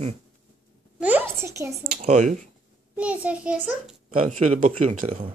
Beni mi çekiyorsun? Hayır. Niye çekiyorsun? Ben şöyle bakıyorum telefona.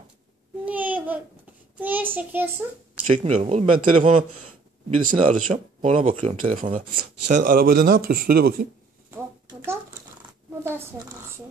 Niye bak? Niye çekiyorsun? Çekmiyorum oğlum. Ben telefonu birisini arayacağım. Ona bakıyorum telefona. Sen arabayla ne yapıyorsun? Söyle bakayım. Bak bu da. Bu da çalışıyor.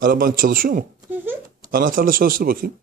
Araban çalışıyor mu? Hı hı. Anahtarla çalıştır bakayım.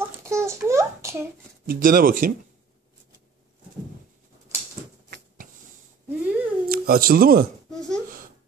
Bak çalışmıyor ki. Bir dene bakayım. Açıldı mı?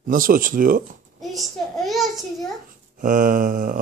Nasıl açılıyor? İşte öyle açılıyor. He,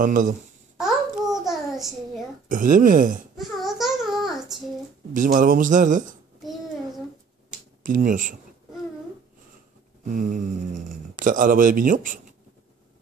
anladım. Ama buradan açılıyor. Öyle mi? Oradan o açılıyor. Bizim arabamız nerede? Bilmiyorum. Bilmiyorsun. Hı hı. Hmm. Sen arabaya biniyor musun?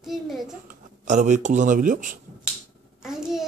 Bilmiyordum. Arabayı kullanabiliyor musun? Ali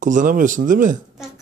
Kullanamıyorsun değil mi? bak.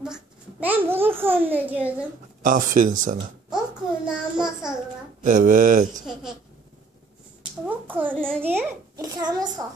Bak. Ben bunu kullanıyordum. Aferin sana. O kullanmaz Allah. Evet. Bu kullanıyor. Yıkanmaz o.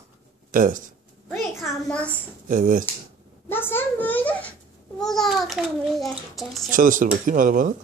Evet. Bu yıkanmaz. Evet. Bak sen böyle bakın bir yapacaksın. Çalıştır bakayım arabanı.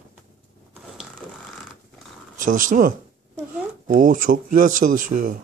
Çalıştı mı? Hı hı. Oo çok güzel çalışıyor.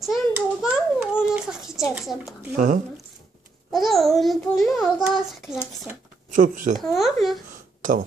Sen buradan onu takacaksın. Hı hı. O da onu bunu oradan takacaksın. Çok güzel. Tamam mı? Tamam.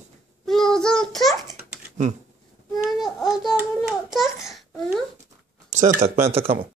Hı. Böyle oradan